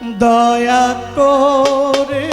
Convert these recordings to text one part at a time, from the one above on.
দয়া করে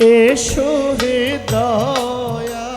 এসো হে দয়া।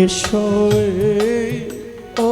এসো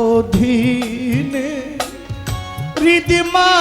অধীনে হৃদমা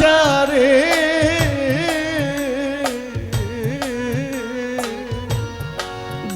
যারে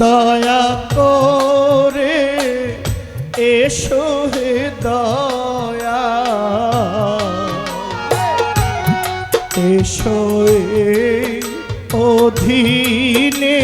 দয়া করে এসো হে দয়া। বিষয়ে অধীনে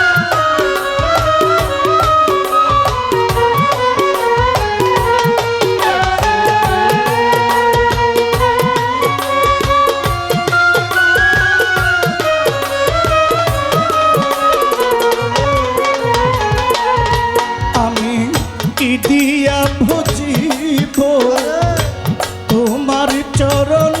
তোমার চরণ।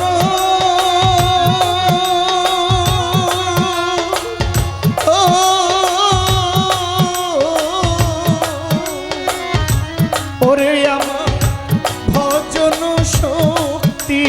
ওরে আমার ভজন শক্তি,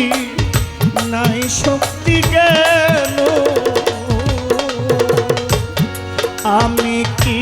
নাই শক্তি কেন? আমি কি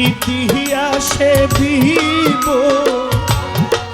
দিয়া সে ভিব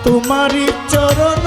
তোমার চরণ।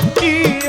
ಈ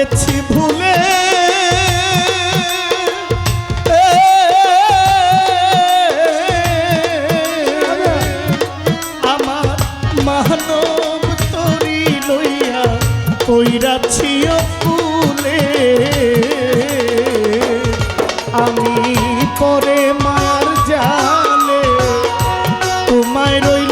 গেছি ভুলে।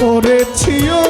করেছিও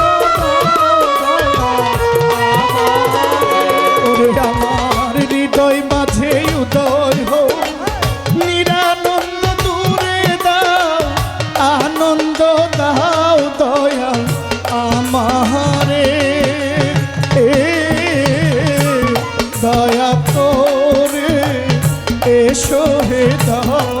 তা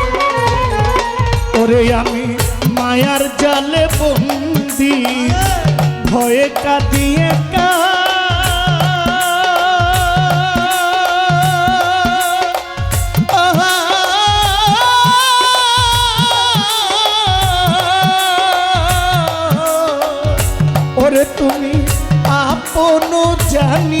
धन्य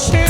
পাশে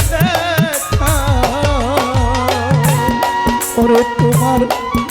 ওরে তোমার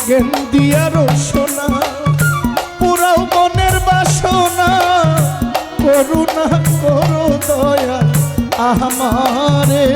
গেন্দিয়া রোশনা বাসনা করুণা করো আমারে।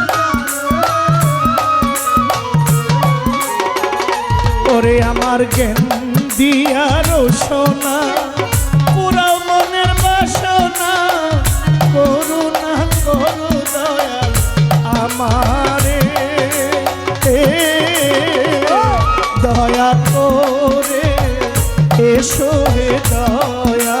এসো হে দয়া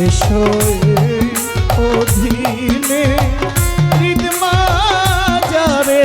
এসো অধীনে যাবে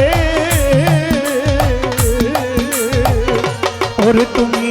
ওর তুমি